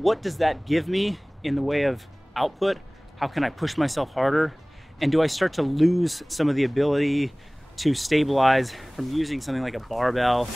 what does that give me in the way of output? How can I push myself harder? And do I start to lose some of the ability to stabilize from using something like a barbell?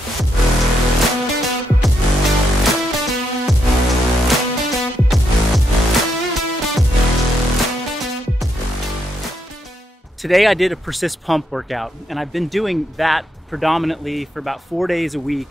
Today I did a persist pump workout and I've been doing that predominantly for about four days a week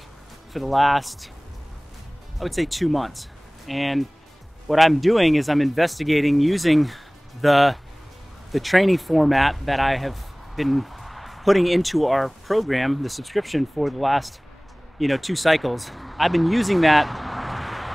for the last, I would say two months. And what I'm doing is I'm investigating using the, the training format that I have been putting into our program, the subscription for the last, you know, two cycles. I've been using that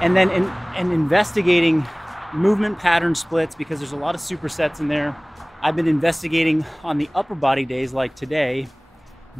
and then in, and investigating movement pattern splits because there's a lot of supersets in there I've been investigating on the upper body days like today,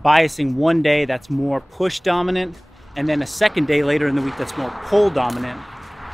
biasing one day that's more push dominant and then a second day later in the week that's more pull dominant.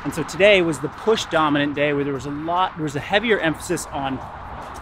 And so today was the push dominant day where there was a lot, there was a heavier emphasis on,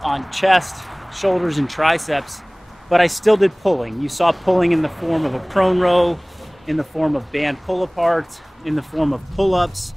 on chest, shoulders, and triceps, but I still did pulling. You saw pulling in the form of a prone row, in the form of band pull aparts, in the form of pull ups.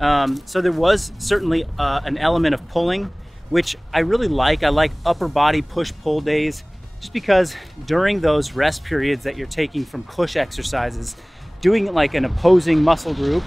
Um, so there was certainly uh, an element of pulling which I really like. I like upper body push pull days just because during those rest periods that you're taking from push exercises, doing like an opposing muscle group,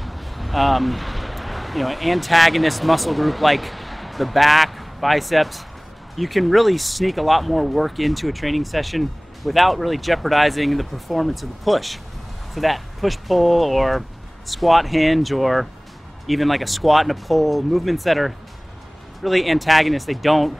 um, you know, antagonist muscle group like the back, biceps, you can really sneak a lot more work into a training session without really jeopardizing the performance of the push. So that push pull or squat hinge or even like a squat and a pull, movements that are really antagonists. They don't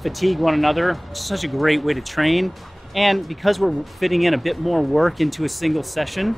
fatigue one another. It's such a great way to train. And because we're fitting in a bit more work into a single session,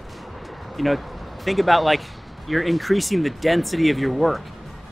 you know, think about like you're increasing the density of your work.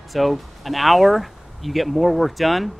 So an hour, you get more work done.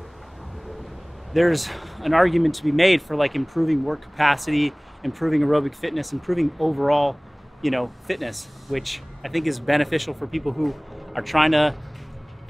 There's an argument to be made for like improving work capacity, improving aerobic fitness, improving overall, you know, fitness, which I think is beneficial for people who are trying to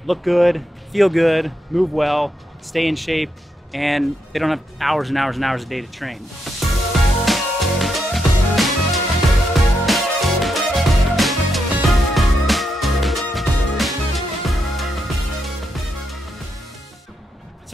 look good, feel good, move well, stay in shape, and they don't have hours and hours and hours a day to train.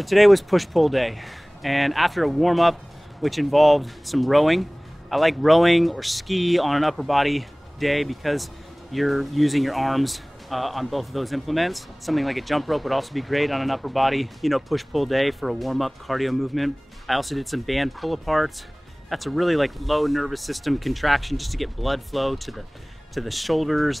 So today was push-pull day, and after a warm-up, which involved some rowing, I like rowing or ski on an upper body day because you're using your arms uh, on both of those implements. Something like a jump rope would also be great on an upper body, you know, push-pull day for a warm-up cardio movement. I also did some band pull-aparts. That's a really like low nervous system contraction just to get blood flow to the to the shoulders,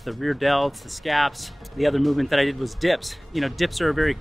the rear delts, the scaps. The other movement that I did was dips. You know, dips are a very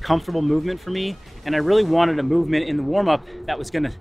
comfortable movement for me, and I really wanted a movement in the warm-up that was gonna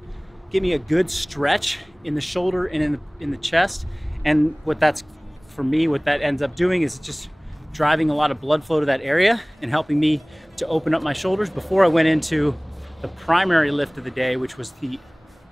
give me a good stretch in the shoulder and in the, in the chest. And what that's, for me, what that ends up doing is just driving a lot of blood flow to that area and helping me to open up my shoulders before I went into the primary lift of the day, which was the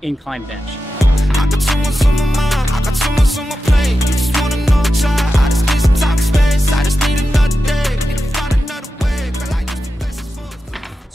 incline bench.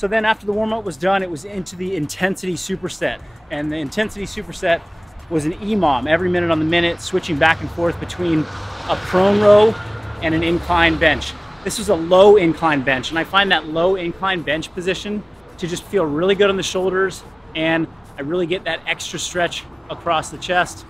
So then after the warm up was done, it was into the intensity superset. And the intensity superset was an EMOM, every minute on the minute, switching back and forth between a prone row and an incline bench. This is a low incline bench, and I find that low incline bench position to just feel really good on the shoulders, and I really get that extra stretch across the chest.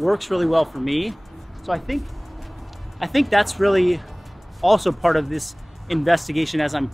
Works really well for me. So I think, I think that's really also part of this investigation as I'm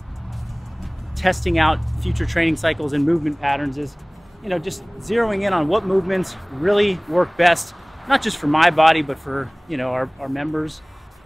testing out future training cycles and movement patterns is, you know, just zeroing in on what movements really work best, not just for my body, but for, you know, our, our members.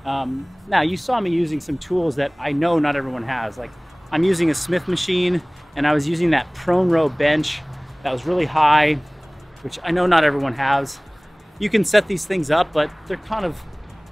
Um, now you saw me using some tools that I know not everyone has. Like I'm using a Smith machine and I was using that prone row bench that was really high, which I know not everyone has. You can set these things up, but they're kind of,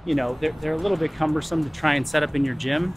you know, they're, they're a little bit cumbersome to try and set up in your gym.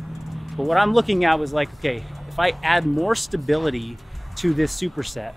But what I'm looking at was like, okay, if I add more stability to this superset,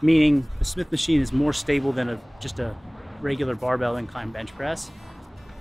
meaning the Smith machine is more stable than a, just a regular barbell incline bench press,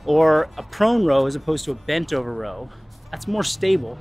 or a prone row as opposed to a bent over row. That's more stable.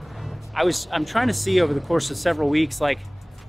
I was I'm trying to see over the course of several weeks like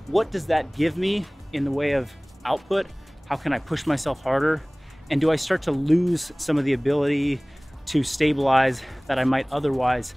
what does that give me in the way of output? How can I push myself harder? And do I start to lose some of the ability to stabilize that I might otherwise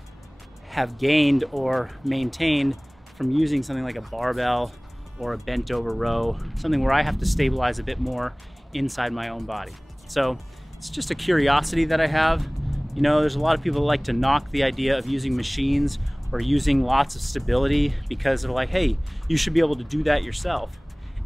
have gained or maintained from using something like a barbell or a bent over row, something where I have to stabilize a bit more inside my own body. So it's just a curiosity that I have. You know, there's a lot of people that like to knock the idea of using machines or using lots of stability because they're like, hey, you should be able to do that yourself.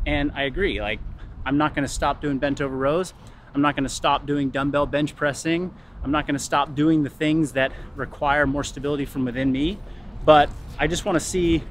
And I agree, like, I'm not gonna stop doing bent over rows. I'm not gonna stop doing dumbbell bench pressing. I'm not gonna stop doing the things that require more stability from within me. But I just wanna see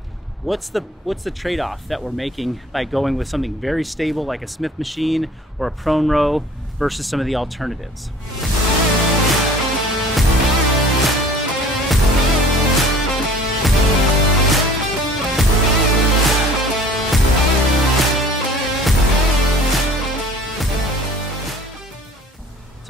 what's the what's the trade-off that we're making by going with something very stable like a Smith machine or a prone row versus some of the alternatives.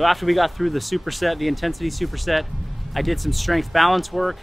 So after we got through the superset, the intensity superset, I did some strength balance work.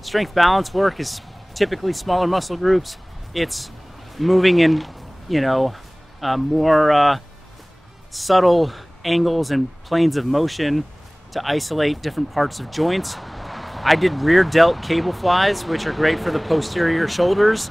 Strength balance work is typically smaller muscle groups. It's moving in, you know, uh, more uh, subtle angles and planes of motion to isolate different parts of joints. I did rear delt cable flies, which are great for the posterior shoulders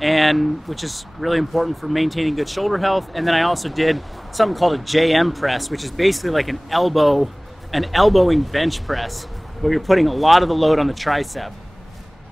and which is really important for maintaining good shoulder health. And then I also did something called a JM press, which is basically like an elbow, an elbowing bench press, where you're putting a lot of the load on the tricep.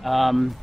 Um,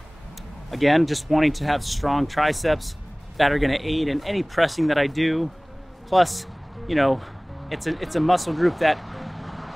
again, just wanting to have strong triceps that are going to aid in any pressing that I do. Plus, you know, it's a it's a muscle group that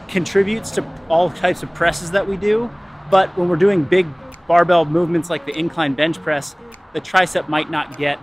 contributes to all types of presses that we do. But when we're doing big barbell movements like the incline bench press, the tricep might not get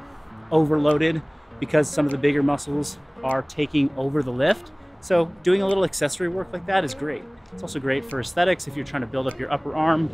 overloaded because some of the bigger muscles are taking over the lift. So doing a little accessory work like that is great. It's also great for aesthetics if you're trying to build up your upper arm.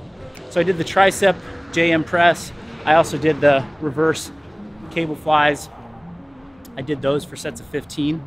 So I did the tricep JM press. I also did the reverse cable flies. I did those for sets of 15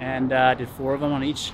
and uh, did four of them on each.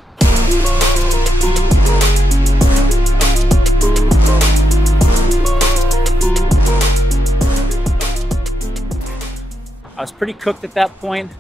I was pretty cooked at that point,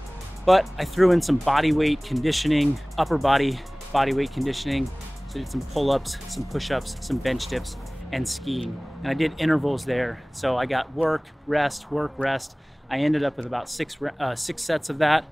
but I threw in some body weight conditioning, upper body body weight conditioning. So I did some pull-ups, some push-ups, some bench dips, and skiing. And I did intervals there. So I got work, rest, work, rest. I ended up with about six, uh, six sets of that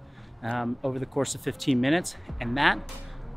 um, over the course of 15 minutes. And that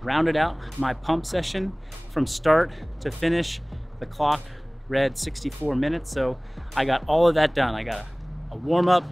rounded out my pump session from start to finish. The clock read 64 minutes. So I got all of that done. I got a, a warm up,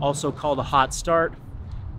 also called a hot start.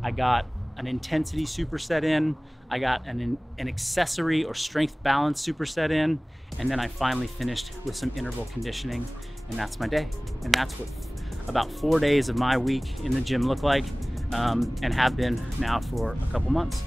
I got an intensity superset in, I got an, an accessory or strength balance superset in, and then I finally finished with some interval conditioning, and that's my day. And that's what about four days of my week in the gym look like, um, and have been now for a couple months.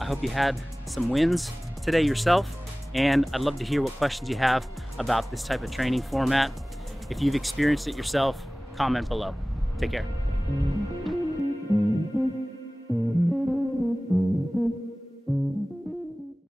I hope you had some wins today yourself, and I'd love to hear what questions you have about this type of training format. If you've experienced it yourself, comment below. Take care. You.